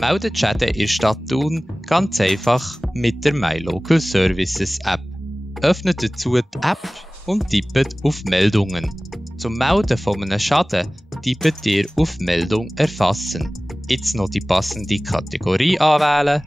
Meldet Schäden in Stadt Thun ganz einfach mit der My Local Services App. Öffnet dazu die App und tippt auf Meldungen. Zum Melden von einem Schaden tippt ihr auf Meldung erfassen. Jetzt noch die passende Kategorie anwählen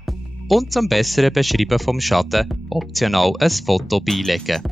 und zum besseren Beschreiben vom Schaden optional ein Foto beilegen.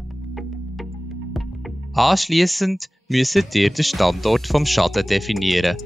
Anschließend müsst ihr den Standort vom Schaden definieren.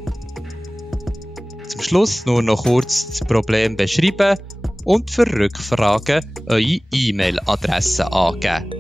Zum Schluss nur noch kurz das Problem beschreiben und für Rückfragen eure E-Mail-Adresse angeben.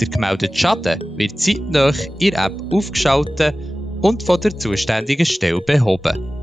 Der gemeldete Schaden wird zeitnah in der App aufgeschaltet und von der zuständigen Stelle behoben.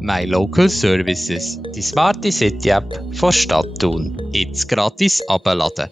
My Local Services, die smarte City App von Stadt Thun. Jetzt gratis abladen.